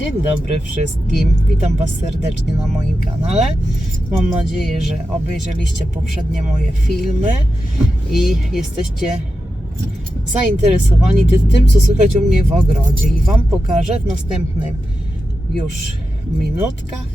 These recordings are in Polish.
Dzień dobry wszystkim. Witam Was serdecznie na moim kanale. Mam nadzieję, że obejrzeliście poprzednie moje filmy i jesteście zainteresowani ty- tym, co słychać u mnie w ogrodzie. I Wam pokażę w następnym już minutkach,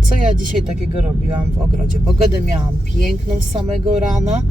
co ja dzisiaj takiego robiłam w ogrodzie. Pogodę miałam piękną z samego rana.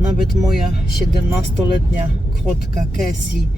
Nawet moja 17-letnia kotka Cassie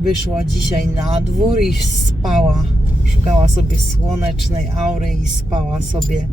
wyszła dzisiaj na dwór i spała. Szukała sobie słonecznej aury i spała sobie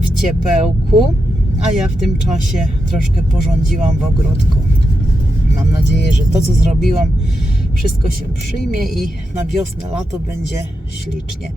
w ciepełku, a ja w tym czasie troszkę porządziłam w ogródku. Mam nadzieję, że to, co zrobiłam, wszystko się przyjmie i na wiosnę, lato będzie ślicznie.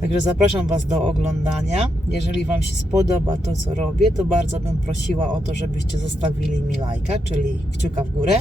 Także zapraszam Was do oglądania. Jeżeli Wam się spodoba to, co robię, to bardzo bym prosiła o to, żebyście zostawili mi lajka, czyli kciuka w górę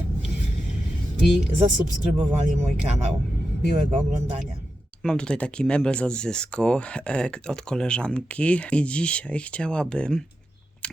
i zasubskrybowali mój kanał. Miłego oglądania. Mam tutaj taki mebel z odzysku e, od koleżanki i dzisiaj chciałabym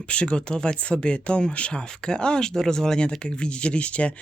przygotować sobie tą szafkę aż do rozwalenia, tak jak widzieliście,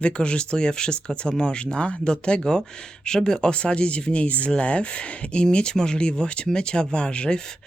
wykorzystuję wszystko, co można, do tego, żeby osadzić w niej zlew i mieć możliwość mycia warzyw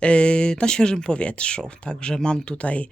yy, na świeżym powietrzu. Także mam tutaj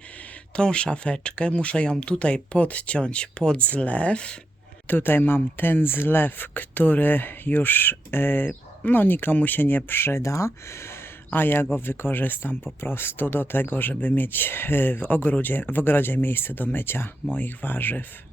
tą szafeczkę, muszę ją tutaj podciąć pod zlew. Tutaj mam ten zlew, który już yy, no, nikomu się nie przyda a ja go wykorzystam po prostu do tego, żeby mieć y, w ogrodzie, w ogrodzie miejsce do mycia moich warzyw.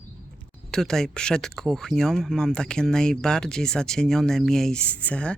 Tutaj przed kuchnią mam takie najbardziej zacienione miejsce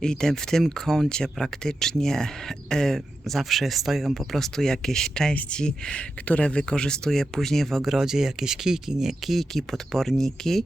i ten, w tym kącie praktycznie y, zawsze stoją po prostu jakieś części, które wykorzystuję później w ogrodzie, jakieś kijki, nie kijki, podporniki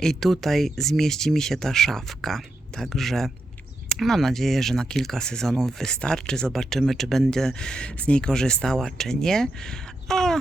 i tutaj zmieści mi się ta szafka. Także Mam nadzieję, że na kilka sezonów wystarczy. Zobaczymy, czy będę z niej korzystała, czy nie. A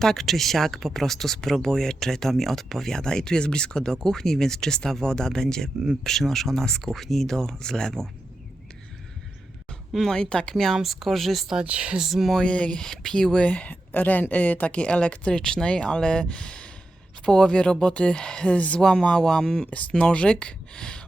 tak czy siak po prostu spróbuję, czy to mi odpowiada. I tu jest blisko do kuchni, więc czysta woda będzie mm, przynoszona z kuchni do zlewu. No i tak miałam skorzystać z mojej piły y, takiej elektrycznej, ale w połowie roboty złamałam nożyk.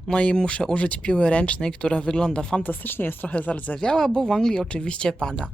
No i muszę użyć piły ręcznej, która wygląda fantastycznie, jest trochę zardzewiała, bo w Anglii oczywiście pada.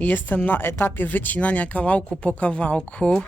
Jestem na etapie wycinania kawałku po kawałku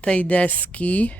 tej deski,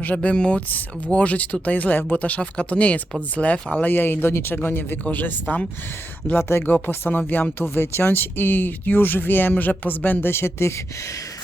żeby móc włożyć tutaj zlew, bo ta szafka to nie jest pod zlew, ale ja jej do niczego nie wykorzystam, dlatego postanowiłam tu wyciąć i już wiem, że pozbędę się tych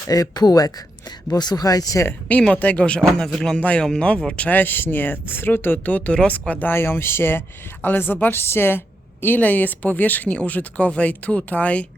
y, półek. Bo słuchajcie, mimo tego, że one wyglądają nowocześnie, trutu tutu, rozkładają się, ale zobaczcie, ile jest powierzchni użytkowej tutaj,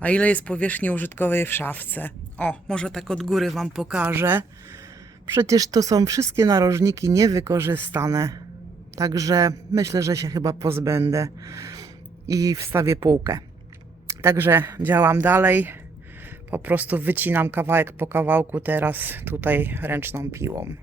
a ile jest powierzchni użytkowej w szafce. O, może tak od góry Wam pokażę. Przecież to są wszystkie narożniki niewykorzystane. Także myślę, że się chyba pozbędę i wstawię półkę. Także działam dalej. Po prostu wycinam kawałek po kawałku teraz tutaj ręczną piłą.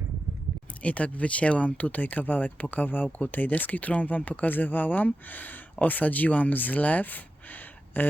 I tak wycięłam tutaj kawałek po kawałku tej deski, którą Wam pokazywałam. Osadziłam zlew. Yy,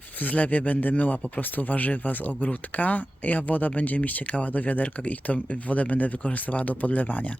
W zlewie będę myła po prostu warzywa z ogródka, a woda będzie mi ściekała do wiaderka i tą wodę będę wykorzystywała do podlewania.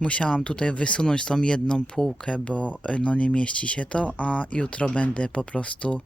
Musiałam tutaj wysunąć tą jedną półkę, bo yy, no nie mieści się to, a jutro będę po prostu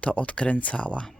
to odkręcała.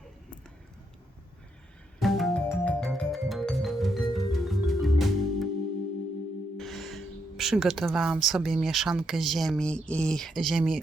Przygotowałam sobie mieszankę ziemi i ziemi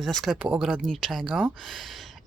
ze sklepu ogrodniczego.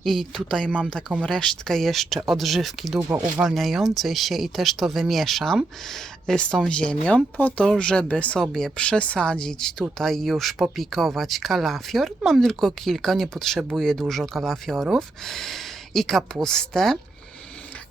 I tutaj mam taką resztkę jeszcze odżywki długo uwalniającej się i też to wymieszam y, z tą ziemią po to, żeby sobie przesadzić tutaj już popikować kalafior. Mam tylko kilka, nie potrzebuję dużo kalafiorów i kapustę.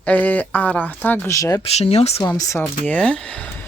Y, Ara, także przyniosłam sobie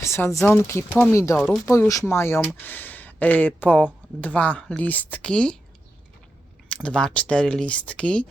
sadzonki pomidorów, bo już mają y, po dwa listki, dwa, cztery listki.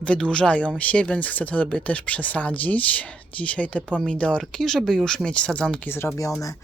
Wydłużają się, więc chcę to sobie też przesadzić dzisiaj te pomidorki, żeby już mieć sadzonki zrobione.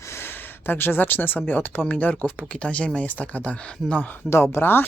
Także zacznę sobie od pomidorków, póki ta ziemia jest taka no, dobra.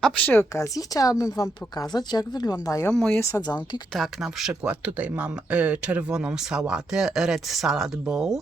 A przy okazji chciałabym Wam pokazać, jak wyglądają moje sadzonki. Tak, na przykład tutaj mam y, czerwoną sałatę, red salad bowl.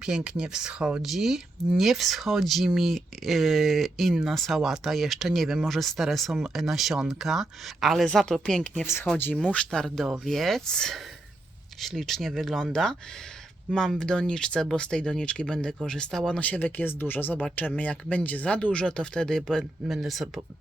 pięknie wschodzi. Nie wschodzi mi yy, inna sałata jeszcze, nie wiem, może stare są nasionka, ale za to pięknie wschodzi musztardowiec. Ślicznie wygląda. Mam w doniczce, bo z tej doniczki będę korzystała. No siewek jest dużo, zobaczymy. Jak będzie za dużo, to wtedy bę- będę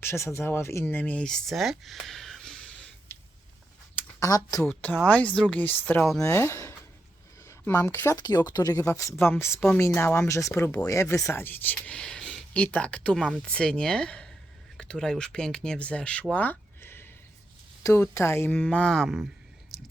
przesadzała w inne miejsce. A tutaj z drugiej strony mam kwiatki, o których wa- Wam wspominałam, że spróbuję wysadzić. I tak, tu mam cynię, która już pięknie wzeszła. Tutaj mam,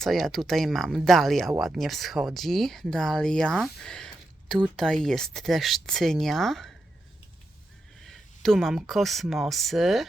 co ja tutaj mam? Dalia ładnie wschodzi. Dalia. Tutaj jest też cynia. Tu mam kosmosy.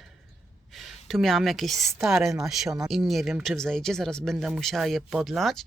Tu miałam jakieś stare nasiona i nie wiem, czy wzejdzie. Zaraz będę musiała je podlać.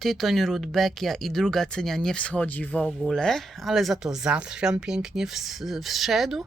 Tytoń Rudbeckia i druga cynia nie wschodzi w ogóle, ale za to zatrwian pięknie ws- wszedł.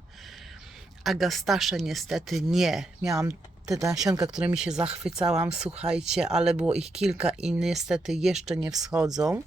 Agastasze niestety nie. Miałam te nasionka, którymi się zachwycałam, słuchajcie, ale było ich kilka i niestety jeszcze nie wschodzą.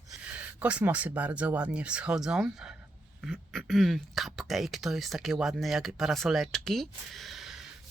Kosmosy bardzo ładnie wschodzą. Cupcake to jest takie ładne jak parasoleczki.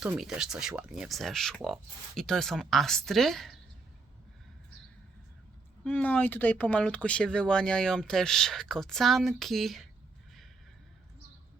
Tu mi też coś ładnie wzeszło. I to są astry. No i tutaj pomalutku się wyłaniają też kocanki.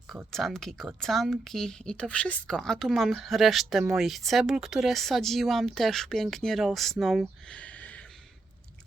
Kocanki, kocanki i to wszystko. A tu mam resztę moich cebul, które sadziłam, też pięknie rosną.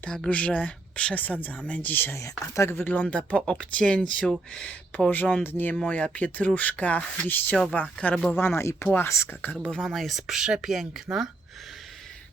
Także przesadzamy dzisiaj. A tak wygląda po obcięciu porządnie moja pietruszka liściowa, karbowana i płaska. Karbowana jest przepiękna.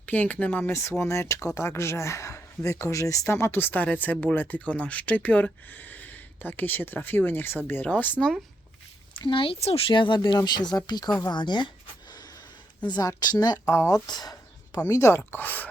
Piękne mamy słoneczko, także wykorzystam. A tu stare cebule tylko na szczypior. Takie się trafiły, niech sobie rosną. No i cóż, ja zabieram się za pikowanie. Zacznę od pomidorków.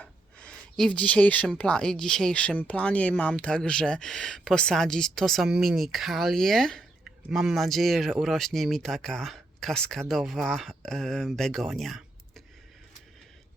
I w dzisiejszym, pla- i dzisiejszym planie mam także posadzić, to są mini kalie. Mam nadzieję, że urośnie mi taka kaskadowa y, begonia.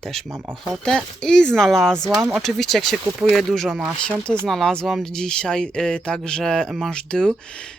Też mam ochotę. I znalazłam, oczywiście jak się kupuje dużo nasion, to znalazłam dzisiaj y, także mażdu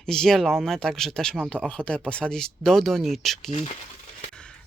zielone, także też mam to ochotę posadzić do doniczki.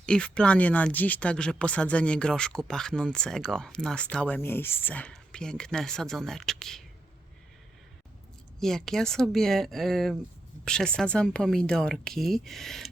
I w planie na dziś także posadzenie groszku pachnącego na stałe miejsce. Piękne sadzoneczki. Jak ja sobie y, przesadzam pomidorki,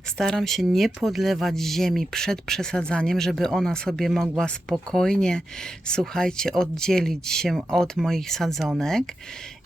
staram się nie podlewać ziemi przed przesadzaniem, żeby ona sobie mogła spokojnie, słuchajcie, oddzielić się od moich sadzonek.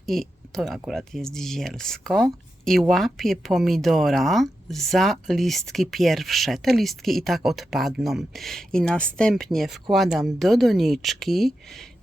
I to akurat jest zielsko. I łapię pomidora za listki pierwsze. Te listki i tak odpadną. I następnie wkładam do doniczki,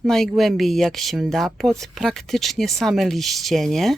najgłębiej jak się da, pod praktycznie same liścienie.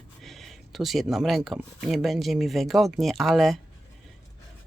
Tu z jedną ręką nie będzie mi wygodnie, ale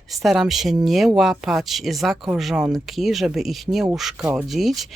staram się nie łapać za korzonki, żeby ich nie uszkodzić,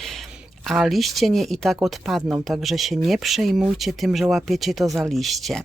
a liście nie i tak odpadną, także się nie przejmujcie tym, że łapiecie to za liście.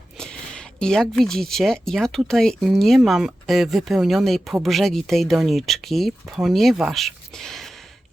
I jak widzicie, ja tutaj nie mam y, wypełnionej po brzegi tej doniczki, ponieważ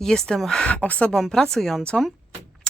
jestem osobą pracującą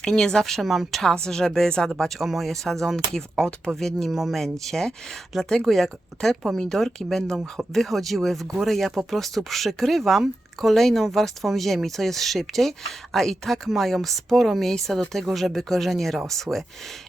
i nie zawsze mam czas, żeby zadbać o moje sadzonki w odpowiednim momencie. Dlatego jak te pomidorki będą cho- wychodziły w górę, ja po prostu przykrywam kolejną warstwą ziemi, co jest szybciej, a i tak mają sporo miejsca do tego, żeby korzenie rosły.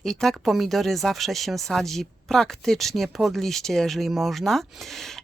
I tak pomidory zawsze się sadzi praktycznie pod liście, jeżeli można.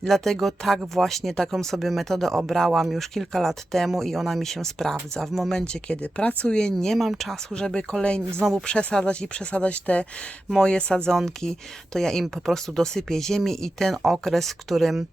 Dlatego tak właśnie taką sobie metodę obrałam już kilka lat temu i ona mi się sprawdza. W momencie, kiedy pracuję, nie mam czasu, żeby kolejny znowu przesadzać i przesadzać te moje sadzonki, to ja im po prostu dosypię ziemi i ten okres, w którym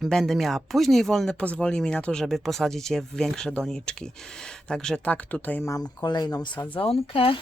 będę miała później wolne, pozwoli mi na to, żeby posadzić je w większe doniczki. Także tak, tutaj mam kolejną sadzonkę.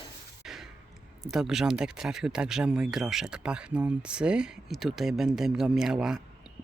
Do grządek trafił także mój groszek pachnący i tutaj będę go miała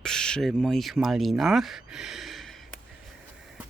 przy moich malinach.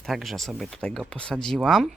Także sobie tutaj go posadziłam.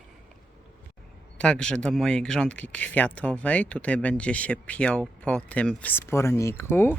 Także do mojej grządki kwiatowej. Tutaj będzie się piął po tym wsporniku.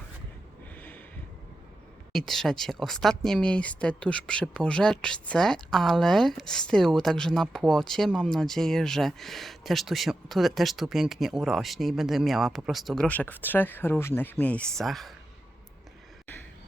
I trzecie, ostatnie miejsce tuż przy porzeczce, ale z tyłu, także na płocie. Mam nadzieję, że też tu, się, tu, też tu pięknie urośnie i będę miała po prostu groszek w trzech różnych miejscach.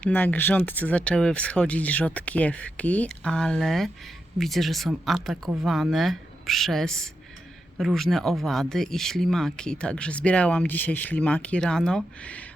Na grządce zaczęły wschodzić rzodkiewki, ale widzę, że są atakowane przez różne owady i ślimaki. Także zbierałam dzisiaj ślimaki rano.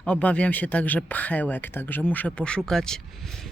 Obawiam się także pchełek, także muszę poszukać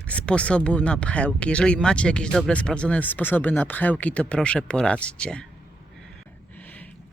sposobu na pchełki. Jeżeli macie jakieś dobre, sprawdzone sposoby na pchełki, to proszę poradźcie.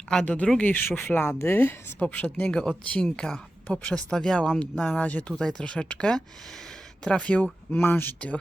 A do drugiej szuflady z poprzedniego odcinka poprzestawiałam na razie tutaj troszeczkę. Trafił manżdziu,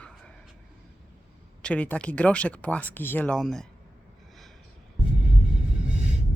czyli taki groszek płaski zielony.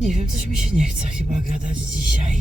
Nie wiem, coś mi się nie chce chyba gadać dzisiaj.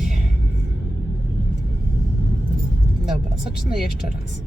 Dobra, zacznę jeszcze raz.